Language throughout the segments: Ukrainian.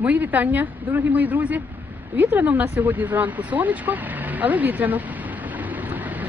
Мої вітання, дорогі мої друзі. Вітряно в нас сьогодні зранку сонечко, але вітряно.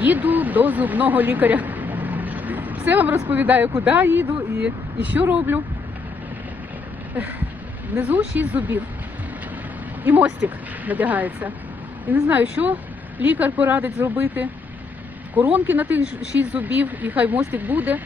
Їду до зубного лікаря. Все вам розповідаю, куди їду і, і що роблю. Внизу шість зубів. І мостик надягається. І не знаю, що лікар порадить зробити. Коронки на тих шість зубів, і хай мостик буде.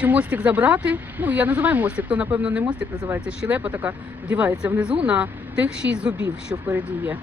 Чи мостик забрати? Ну, я називаю мостик, то напевно не мостик називається, щелепа така вдівається внизу на тих шість зубів, що впереді є.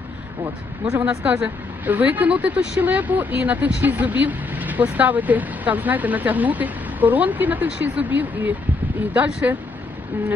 От. Може вона скаже викинути ту щелепу і на тих шість зубів поставити, так, знаєте, натягнути коронки на тих шість зубів і, і далі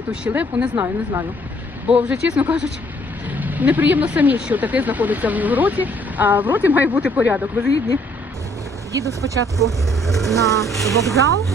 ту щелепу, не знаю, не знаю. Бо вже, чесно кажучи, неприємно самі, що таке знаходиться в роті, а в роті має бути порядок. Ви згідні? Їду спочатку на вокзал,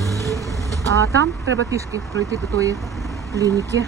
а там треба пішки пройти до тої клініки.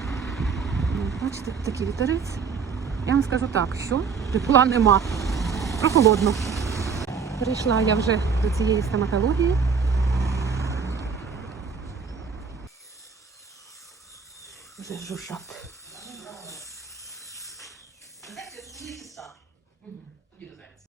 Бачите, такий вітерець. Я вам скажу так, що тепла нема. Прохолодно. Прийшла я вже до цієї стоматології. Вже жужжать.